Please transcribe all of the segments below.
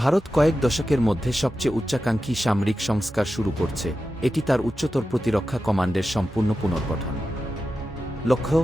ভারত কয়েক দশকের মধ্যে সবচেয়ে উচ্চাকাঙ্ক্ষী সামরিক সংস্কার শুরু করছে। এটি তার উচ্চতর প্রতিরক্ষা কমান্ডের সম্পূর্ণ পুনর্গঠন। লক্ষ্য,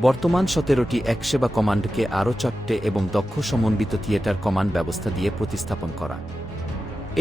বর্তমান সতেরোটি এক সেবা কমান্ডকে আরও চট্টে এবং দক্ষ সমন্বিত থিয়েটার কমান্ড ব্যবস্থা দিয়ে প্রতিস্থাপন করা।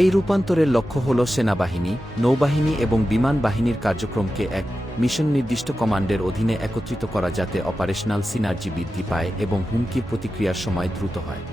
এই রূপান্তরের লক্ষ্য হল সেনাবাহিনী, নৌবাহিনী এবং বিমান বাহিনীর কার্যক্রমকে এক মিশন নির্দিষ্ট কমান্ডের অধীনে একত্রিত করা যাতে অপারেশনাল সিনার্জি বৃদ্ধি পায় এবং হুমকির প্রতিক্রিয়ার সময় দ্রুত হয়।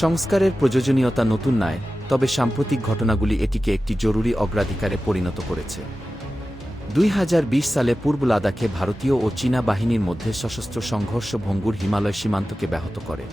সংস্কারের প্রয়োজনীয়তা নতুন নয়, তবে সাম্প্রতিক ঘটনাগুলি এটিকে একটি জরুরি অগ্রাধিকারে পরিণত করেছে। দুই হাজার বিশ সালে পূর্ব লাদাখে ভারতীয় ও চীনা বাহিনীর মধ্যে সশস্ত্র সংঘর্ষ ভঙ্গুর হিমালয় সীমান্তকে ব্যাহত করে।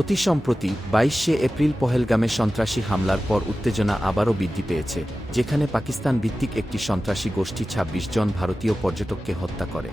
অতি সম্প্রতি বাইশে এপ্রিল পহেলগামে সন্ত্রাসী হামলার পর উত্তেজনা আবারও বৃদ্ধি পেয়েছে, যেখানে পাকিস্তান ভিত্তিক একটি সন্ত্রাসী গোষ্ঠী ২৬ জন ভারতীয় পর্যটককে হত্যা করে।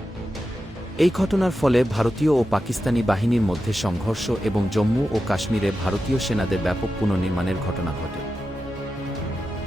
এই ঘটনার ফলে ভারতীয় ও পাকিস্তানি বাহিনীর মধ্যে সংঘর্ষ এবং জম্মু ও কাশ্মীরে ভারতীয় সেনাদের ব্যাপক পুনর্নির্মাণের ঘটনা ঘটে।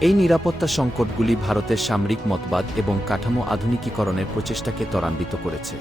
এই নিরাপত্তা সংকটগুলি ভারতের সামরিক মতবাদ এবং কাঠামো আধুনিকীকরণের প্রচেষ্টাকে ত্বরান্বিত করেছে।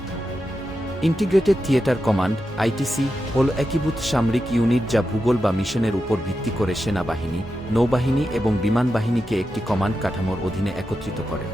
ইন্টিগ্রেটেড থিয়েটার কমান্ড, আইটিসি, হল একীভূত সামরিক ইউনিট যা ভূগোল বা মিশনের উপর ভিত্তি করে সেনাবাহিনী, নৌবাহিনী এবং বিমান বাহিনীকে একটি কমান্ড কাঠামোর অধীনে একত্রিত করে।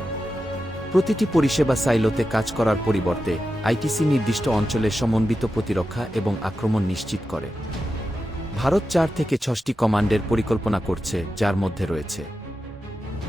প্রতিটি পরিষেবা সাইলোতে কাজ করার পরিবর্তে আইটিসি নির্দিষ্ট অঞ্চলে সমন্বিত প্রতিরক্ষা এবং আক্রমণ নিশ্চিত করে। ভারত চার থেকে ছটি কমান্ডের পরিকল্পনা করছে, যার মধ্যে রয়েছে।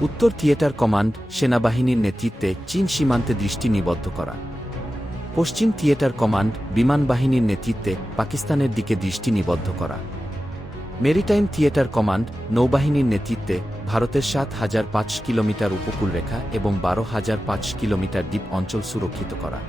উত্তর থিয়েটার কমান্ড, সেনাবাহিনীর নেতৃত্বে চীন সীমান্তে দৃষ্টি নিবদ্ধ করা। পশ্চিম থিয়েটার কমান্ড, বিমান বাহিনীর নেতৃত্বে পাকিস্তানের দিকে দৃষ্টি নিবদ্ধ করা। মেরিটাইম থিয়েটার কমান্ড, নৌবাহিনীর নেতৃত্বে ভারতের সাত হাজার পাঁচ কিলোমিটার উপকূলরেখা এবং বারো হাজার পাঁচ কিলোমিটার দ্বীপ অঞ্চল সুরক্ষিত করা।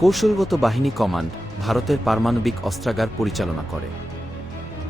কৌশলগত বাহিনী কমান্ড ভারতের পারমাণবিক অস্ত্রাগার পরিচালনা করে।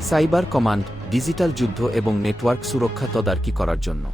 সাইবার কমান্ড ডিজিটাল যুদ্ধ এবং নেটওয়ার্ক সুরক্ষা তদারকি করার জন্য।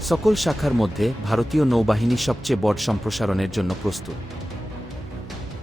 সকল শাখার মধ্যে ভারতীয় নৌবাহিনী সবচেয়ে বড় সম্প্রসারণের জন্য প্রস্তুত।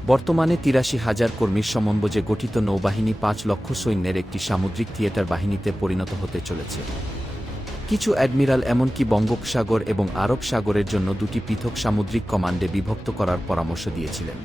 বর্তমানে তিরাশি হাজার কর্মীর সমন্বয়ে গঠিত নৌবাহিনী পাঁচ লক্ষ সৈন্যের একটি সামুদ্রিক থিয়েটার বাহিনীতে পরিণত হতে চলেছে। কিছু অ্যাডমিরাল এমনকি বঙ্গোপসাগর এবং আরব সাগরের জন্য দুটি পৃথক সামুদ্রিক কমান্ডে বিভক্ত করার পরামর্শ দিয়েছিলেন।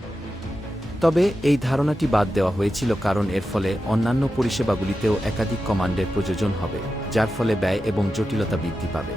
তবে এই ধারণাটি বাদ দেওয়া হয়েছিল কারণ এর ফলে অন্যান্য পরিষেবাগুলিতেও একাধিক কমান্ডের প্রয়োজন হবে, যার ফলে ব্যয় এবং জটিলতা বৃদ্ধি পাবে।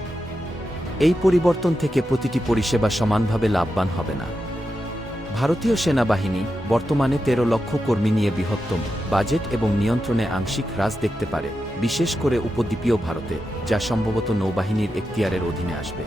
এই পরিবর্তন থেকে প্রতিটি পরিষেবা সমানভাবে লাভবান হবে না। ভারতীয় সেনাবাহিনী বর্তমানে তেরো লক্ষ কর্মী নিয়ে বৃহত্তম, বাজেট এবং নিয়ন্ত্রণে আংশিক হ্রাস দেখতে পারে, বিশেষ করে উপদ্বীপীয় ভারতে, যা সম্ভবত নৌবাহিনীর এখতিয়ারের অধীনে আসবে।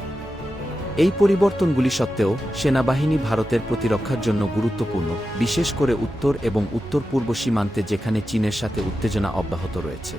এই পরিবর্তনগুলি সত্ত্বেও, সেনাবাহিনী ভারতের প্রতিরক্ষার জন্য গুরুত্বপূর্ণ, বিশেষ করে উত্তর এবং উত্তর পূর্ব সীমান্তে যেখানে চীনের সাথে উত্তেজনা অব্যাহত রয়েছে।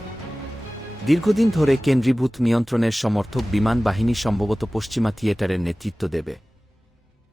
দীর্ঘদিন ধরে কেন্দ্রীভূত নিয়ন্ত্রণের সমর্থক বিমান বাহিনী সম্ভবত পশ্চিমা থিয়েটারের নেতৃত্ব দেবে।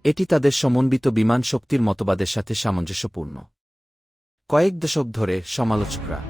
এটি তাদের সমন্বিত বিমান শক্তির মতবাদের সাথে সামঞ্জস্যপূর্ণ। কয়েক দশক ধরে সমালোচকরা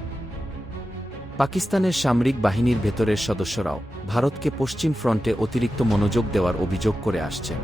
পাকিস্তানের সামরিক বাহিনীর ভেতরের সদস্যরাও ভারতকে পশ্চিম ফ্রন্টে অতিরিক্ত মনোযোগ দেওয়ার অভিযোগ করে আসছেন।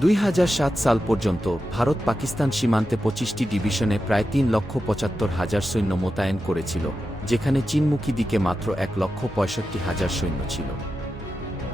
দুই হাজার সাত সাল পর্যন্ত ভারত পাকিস্তান সীমান্তে পঁচিশটি ডিভিশনে প্রায় তিন লক্ষ পঁচাত্তর হাজার সৈন্য মোতায়েন করেছিল, যেখানে চীনমুখী দিকে মাত্র এক লক্ষ পঁয়ষট্টি হাজার সৈন্য ছিল।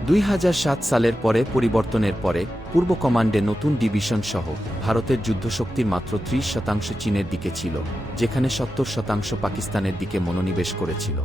দুই হাজার সাত সালের পরে পরিবর্তনের পরে পূর্ব কমান্ডে নতুন ডিভিশন সহ ভারতের যুদ্ধশক্তির মাত্র ত্রিশ শতাংশ চীনের দিকে ছিল, যেখানে সত্তর শতাংশ পাকিস্তানের দিকে মনোনিবেশ করেছিল।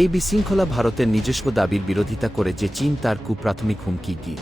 এই বিশৃঙ্খলা ভারতের নিজস্ব দাবির বিরোধিতা করে যে চীন তার কুপ্রাথমিক হুমকি কি।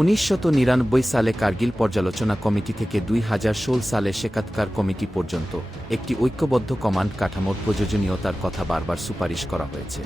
উনিশশত নিরানব্বই সালে কার্গিল পর্যালোচনা কমিটি থেকে দুই হাজার ষোল সালে শেকাতকার কমিটি পর্যন্ত একটি ঐক্যবদ্ধ কমান্ড কাঠামোর প্রয়োজনীয়তার কথা বারবার সুপারিশ করা হয়েছে।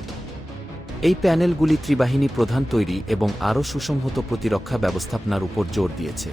এই প্যানেলগুলি ত্রিবাহিনী প্রধান তৈরি এবং আরও সুসংহত প্রতিরক্ষা ব্যবস্থাপনার উপর জোর দিয়েছে।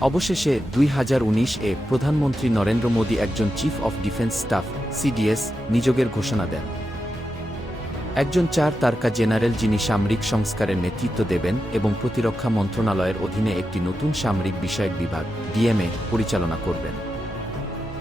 অবশেষে দুই হাজার উনিশ এ প্রধানমন্ত্রী নরেন্দ্র মোদী একজন chief of defence staff CDS নিযোগের ঘোষণা দেন। একজন চার তারকা জেনারেল যিনি সামরিক সংস্কারের নেতৃত্ব দেবেন এবং প্রতিরক্ষা মন্ত্রণালয়ের অধীনে একটি নতুন সামরিক বিষয়ক বিভাগ ডিএমএ পরিচালনা করবেন।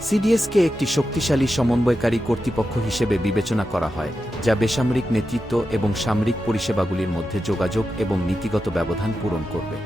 সিডিএসকে একটি শক্তিশালী সমন্বয়কারী কর্তৃপক্ষ হিসেবে বিবেচনা করা হয়, যা বেসামরিক নেতৃত্ব এবং সামরিক পরিষেবাগুলির মধ্যে যোগাযোগ এবং নীতিগত ব্যবধান পূরণ করবে।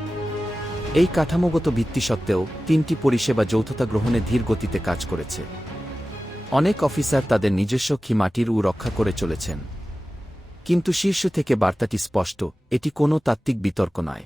এই কাঠামোগত ভিত্তি সত্ত্বেও তিনটি পরিষেবা যৌথতা গ্রহণে ধীর গতিতে কাজ করেছে। অনেক অফিসার তাদের নিজস্ব খিমাটির উ রক্ষা করে চলেছেন। কিন্তু শীর্ষ থেকে বার্তাটি স্পষ্ট, এটি কোনো তাত্ত্বিক বিতর্ক নয়।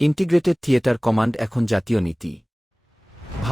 ইন্টিগ্রেটেড থিয়েটার কমান্ড এখন জাতীয় নীতি।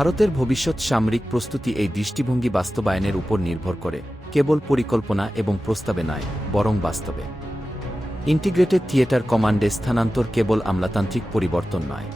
ভারতের ভবিষ্যৎ সামরিক প্রস্তুতি এই দৃষ্টিভঙ্গি বাস্তবায়নের উপর নির্ভর করে, কেবল পরিকল্পনা এবং প্রস্তাবে নয়, বরং বাস্তবে। ইন্টিগ্রেটেড থিয়েটার কমান্ডে স্থানান্তর কেবল আমলাতান্ত্রিক পরিবর্তন নয়।